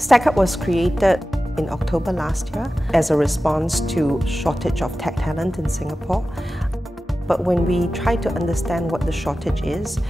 StackUp was created in October last year as a response to shortage of tech talent in Singapore. But when we tried to understand what the shortage is,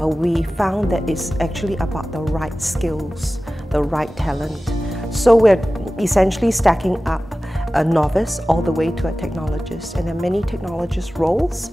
uh, we found that it's actually about the right skills, the right talent. So we're essentially stacking up a novice all the way to a technologist. And there are many technologist roles,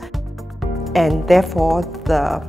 and therefore the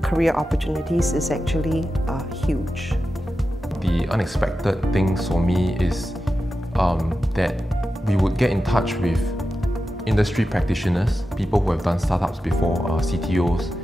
career opportunities is actually uh, huge. The unexpected things for me is um, that we would get in touch with industry practitioners, people who have done startups before, uh, CTOs.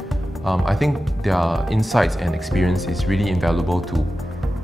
Um, I think their insights and experience is really invaluable to,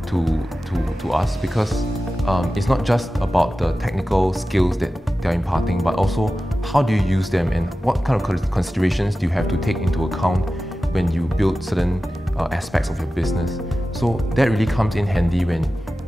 to, to, to us because um, it's not just about the technical skills that they're imparting, but also how do you use them and what kind of considerations do you have to take into account when you build certain uh, aspects of your business. So that really comes in handy when,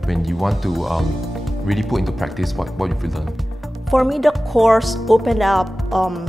when you want to um, really put into practice what, what you've learned. For me, the course opened up um,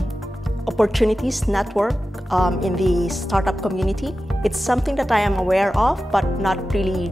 opportunities network um, in the startup community. It's something that I am aware of, but not really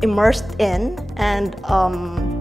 immersed in. And um,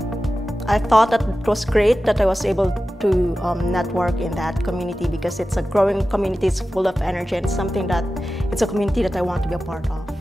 I thought that it was great that I was able to um, network in that community because it's a growing community, it's full of energy and something that it's a community that I want to be a part of.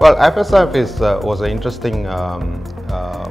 Well, FSF is, uh, was an interesting um, uh,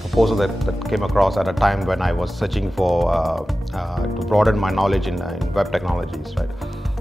proposal that, that came across at a time when I was searching for uh, uh to broaden my knowledge in, uh, in web technologies, right?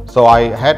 So I had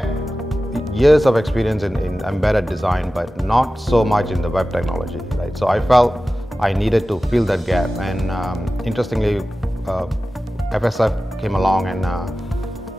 years of experience in, in embedded design, but not so much in the web technology, right? So I felt I needed to fill that gap. And um, interestingly, uh, FSF came along and uh,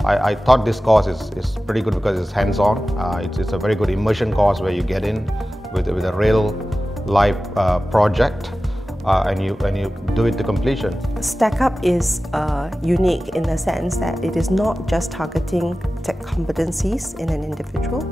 I, I, thought this course is, is pretty good because it's hands-on. Uh, it's, it's, a very good immersion course where you get in with, with a real life uh, project uh, and you and you do it to completion. StackUp is uh, unique in the sense that it is not just targeting tech competencies in an individual.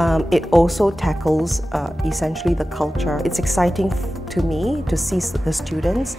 Um, it also tackles uh, essentially the culture. It's exciting to me to see the students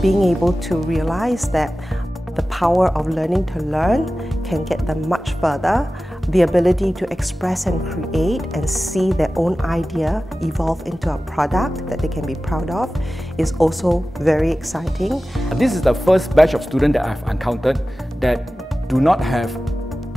being able to realize that the power of learning to learn can get them much further the ability to express and create and see their own idea evolve into a product that they can be proud of is also very exciting. This is the first batch of students that I've encountered that do not have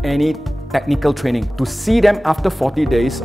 any technical training. To see them after 40 days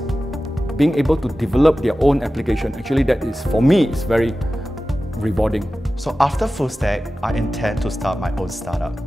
being able to develop their own application, actually that is, for me, is very rewarding. So after full stack, I intend to start my own startup.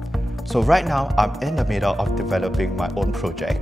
So right now, I'm in the middle of developing my own project,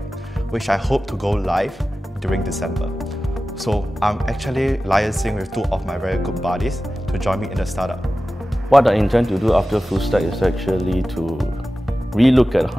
which I hope to go live during December. So I'm actually liaising with two of my very good buddies to join me in the startup. What I intend to do after full stack is actually to relook at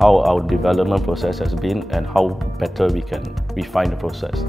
how our development process has been and how better we can refine the process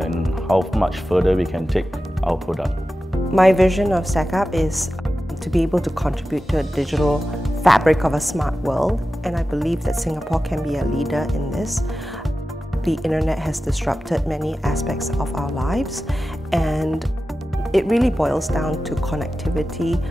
and how much further we can take our product. My vision of StackUp is um, to be able to contribute to a digital fabric of a smart world, and I believe that Singapore can be a leader in this. The internet has disrupted many aspects of our lives, and it really boils down to connectivity,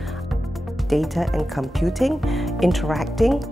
data and computing, interacting.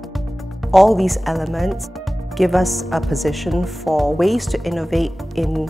All these elements give us a position for ways to innovate in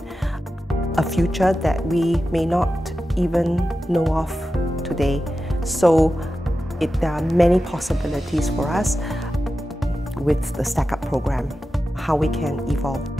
a future that we may not even know of today. So it, there are many possibilities for us with the Stack Up program, how we can evolve.